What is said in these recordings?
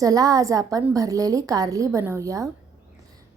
चला आज आपण भरलेली कारली बनवूया.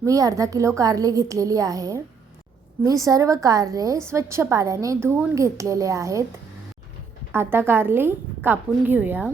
मी अर्धा किलो कारली घेतलेली आहे. मी सर्व कारले स्वच्छ पाण्याने धुवून घेतलेले आहेत. आता कारली कापून घेऊया.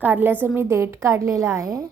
कारल्याचं मी देठ काढलेलं आहे.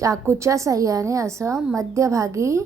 चाकूच्या साह्याने असं मध्यभागी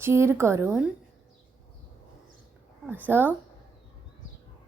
चीर करून असं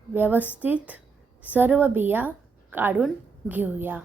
व्यवस्थित सर्व बिया काढून घेऊया.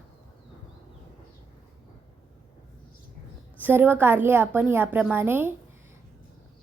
सर्व कारले आपण याप्रमाणे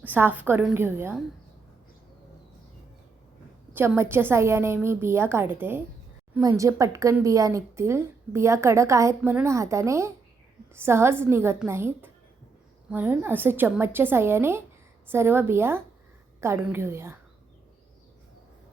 साफ करून घेऊया. चम्मचच्या साह्याने मी बिया काढते. म्हणजे पटकन बिया निघतील. बिया कडक आहेत म्हणून हाताने सहज निघत नाहीत. म्हणून असं चम्मचच्या साह्याने सर्व बिया काढून घेऊया.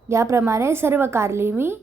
याप्रमाणे सर्व कारली मी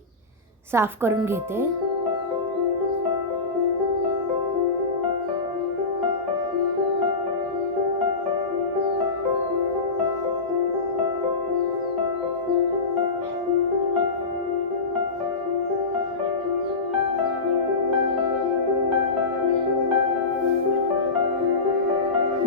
साफ करून घेते.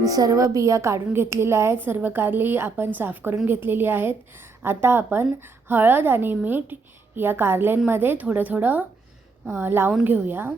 सर्व बिया काढून घेतलेल्या आहेत. सर्व कारली आपण साफ करून घेतलेली आहेत. आता आपण हळद आणि मीठ या कारल्यांमध्ये थोडं थोडं लावून घेऊया.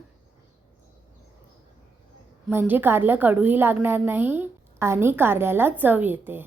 म्हणजे कारलं कडूही लागणार नाही आणि कारल्याला चव येते.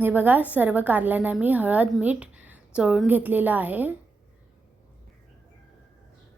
हे बघा सर्व कारल्यांना मी हळद मीठ चोळून घेतलेलं आहे.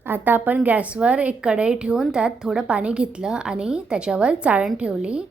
आता आपण गॅसवर एक कढई ठेवून त्यात थोडं पाणी घेतलं आणि त्याच्यावर चाळण ठेवली.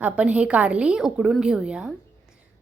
आपण हे कारली उकडून घेऊया.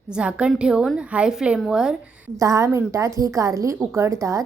झाकण ठेवून हाय फ्लेमवर दहा मिनटात ही कारली उकडतात.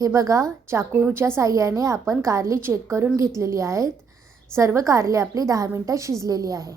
हे बघा चाकूच्या साह्याने आपण कारली चेक करून घेतलेली आहेत. सर्व कारली आपली दहा मिनटात शिजलेली आहे.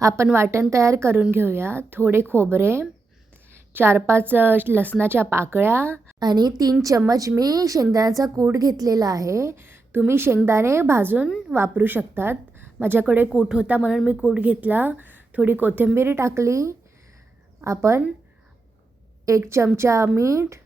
आपण वाटण तयार करून घेऊया. थोडे खोबरे चार पाच लसणाच्या पाकळ्या आणि तीन चम्मच मी शेंगदाण्याचा कूट घेतलेला आहे. तुम्ही शेंगदाणे भाजून वापरू शकतात. माझ्याकडे कूट होता म्हणून मी कूट घेतला. थोडी कोथिंबीर टाकली. आपण एक चमचा मीठ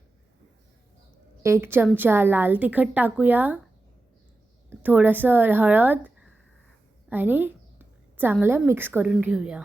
एक चमचा लाल तिखट टाकूया. थोडंसं हळद आणि चांगलं मिक्स करून घेऊया.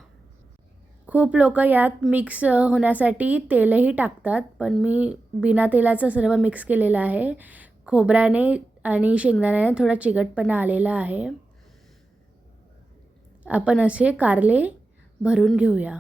खूप लोक यात मिक्स होण्यासाठी तेलही टाकतात पण मी बिना तेलाचं सर्व मिक्स केलेलं आहे. खोबऱ्याने आणि शेंगदाण्याने थोडा चिकटपणा आलेला आहे. आपण असे कारले भरून घेऊया.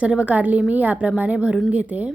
सर्व कारले मी याप्रमाणे भरून घेते.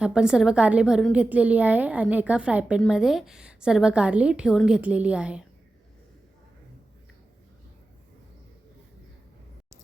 आपण सर्व कारली भरून घेतलेली आहे आणि एका फ्रायपॅनमध्ये सर्व कारली ठेवून घेतलेली आहे.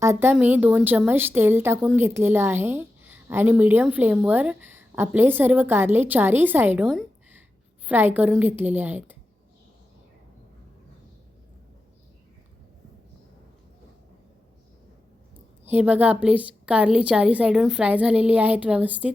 आता मी दोन चमच तेल टाकून घेतलेलं आहे आणि मीडियम फ्लेमवर आपले सर्व कारले चारही साईडून फ्राय करून घेतलेले आहेत. हे बघा आपली कारली चारही साईडून फ्राय झालेली आहेत व्यवस्थित.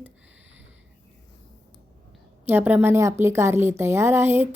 याप्रमाणे आपली कारली तयार आहेत.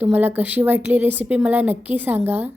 तुम्हाला कशी वाटली रेसिपी मला नक्की सांगा.